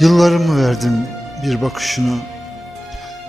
Yıllarımı verdim bir bakışına.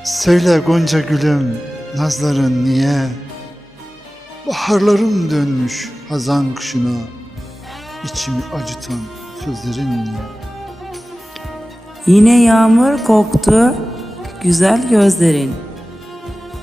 Söyle Gonca gülüm, nazların niye? Baharlarım dönmüş hazan kışına. İçimi acıtan sözlerin niye? Yine yağmur koktu güzel gözlerin.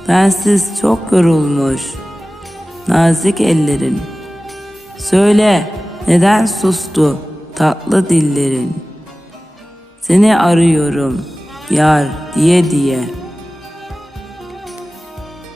Bensiz çok yorulmuş nazik ellerin. Söyle neden sustu tatlı dillerin. Seni arıyorum yar diye diye.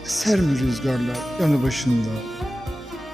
Eser mi rüzgarlar yanı başında?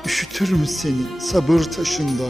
Üşütür mü seni sabır taşında?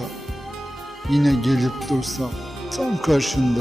Yine gelip dursam tam karşında.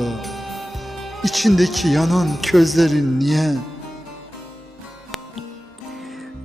İçindeki yanan közlerin niye?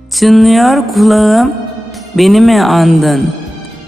Çınlıyor kulağım beni mi andın?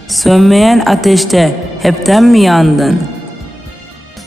Sönmeyen ateşte hepten mi yandın?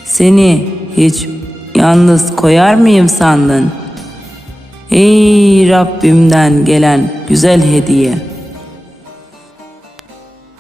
Seni hiç yalnız koyar mıyım sandın? Ey Rabbimden gelen güzel hediye.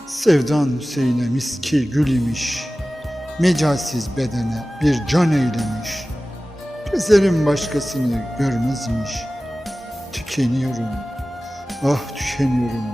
Sevdan Hüseyin'e miski gül imiş. Mecalsiz bedene bir can eylemiş. Gözlerim başkasını görmezmiş. Tükeniyorum. Ah tükeniyorum.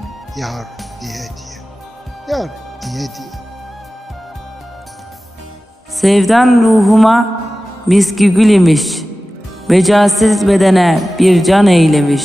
Yar diye diye. Yar diye diye. Sevdan ruhuma miski gül imiş. Mecalsiz bedene bir can eylemiş.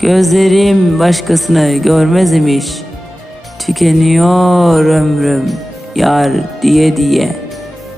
Gözlerim başkasını görmez imiş. Tükeniyor ömrüm yar diye diye.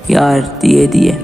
Yar diye diye.